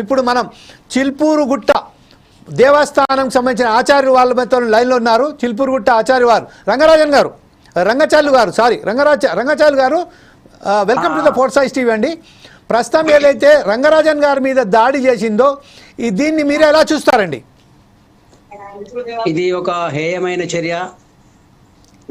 ఇప్పుడు మనం చిల్పూరు గుట్ట దేవస్థానం సంబంధించిన ఆచార్య వాళ్ళ మధ్య లైన్లో ఉన్నారు. చిల్పూరు గుట్ట ఆచార్య వారు. రంగరాజన్ గారు రంగచార్యులు గారు sorry Rangaraja Rangacharyulu garu welcome to the fort size TV అండి. ప్రస్తుతం ఏదైతే రంగరాజన్ గారి మీద దాడి చేసిందో ఈ దీన్ని మీరు ఎలా చూస్తారండి? ఇది ఒక హేయమైన చర్య.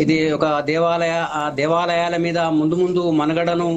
ఇది ఒక దేవాలయ ఆ దేవాలయాల మీద ముందు ముందు మనగడను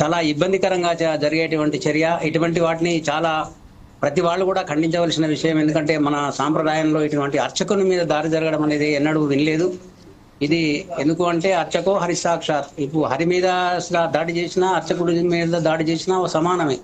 చాలా ఇబ్బందికరంగా జరిగేటువంటి చర్య. ఇటువంటి వాటిని చాలా ప్రతి వాళ్ళు కూడా ఖండించవలసిన విషయం. ఎందుకంటే మన సాంప్రదాయంలో ఇటువంటి అర్చకుని మీద దాడి జరగడం అనేది ఎన్నడూ వినలేదు. ఇది ఎందుకు అంటే అర్చకో హరి సాక్షాత్. ఇప్పుడు హరి మీద దాడి చేసినా అర్చకుడి మీద దాడి చేసినా సమానమే.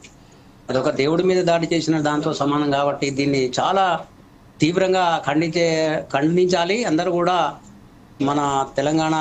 అదొక దేవుడి మీద దాడి చేసిన దాంతో సమానం కాబట్టి దీన్ని చాలా తీవ్రంగా ఖండించే ఖండించాలి. అందరూ కూడా మన తెలంగాణ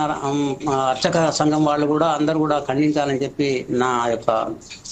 అర్చక సంఘం వాళ్ళు కూడా అందరూ కూడా ఖండించాలని చెప్పి నా యొక్క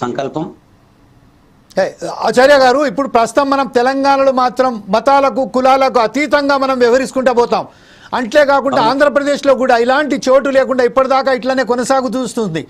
సంకల్పం. ఆచార్య గారు ఇప్పుడు ప్రస్తుతం మనం తెలంగాణలో మాత్రం మతాలకు కులాలకు అతీతంగా మనం వ్యవహరించుకుంటూ పోతాం. అంతేకాకుండా ఆంధ్రప్రదేశ్లో కూడా ఇలాంటి చోటు లేకుండా ఇప్పటిదాకా ఇట్లనే కొనసాగుతూస్తుంది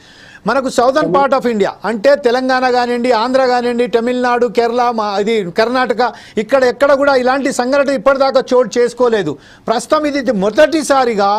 మనకు సౌదర్న్ పార్ట్ ఆఫ్ ఇండియా అంటే తెలంగాణ కానివ్వండి ఆంధ్ర కానివ్వండి తమిళనాడు కేరళ మా ఇది కర్ణాటక ఇక్కడ ఎక్కడ కూడా ఇలాంటి సంఘటన ఇప్పటిదాకా చోటు చేసుకోలేదు. ప్రస్తుతం ఇది మొదటిసారిగా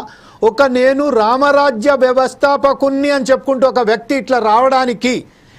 ఒక నేను రామరాజ్య వ్యవస్థాపకుణ్ణి అని చెప్పుకుంటూ ఒక వ్యక్తి ఇట్లా రావడానికి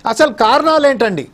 అసలు కారణాలు ఏంటండి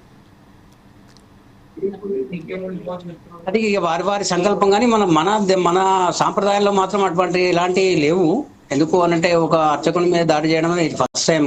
అది ఇక వారి వారి సంకల్పం కానీ మన మన మన సాంప్రదాయంలో మాత్రం అటువంటి ఇలాంటివి లేవు. ఎందుకు అనంటే ఒక అర్చకుని మీద దాడి చేయడం అనేది ఫస్ట్ టైం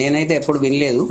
నేనైతే ఎప్పుడు వినలేదు.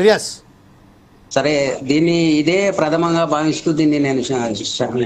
సరే దీన్ని ఇదే ప్రథమంగా భావిస్తూ దీన్ని నేను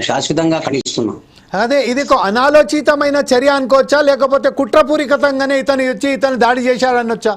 శాశ్వతంగా ఖండిస్తున్నా. అదే ఇది ఒక అనాలోచితమైన చర్య అనుకోవచ్చా? లేకపోతే కుట్రపూరితంగానే ఇతను వచ్చి ఇతను దాడి చేశాడనొచ్చా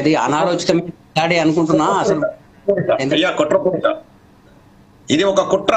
ఇది అనాలోచితమైన దాడి అనుకుంటున్నా? అసలు ఎందుకు- అయ్యా కుట్రపూరిత ఇది ఒక కుట్ర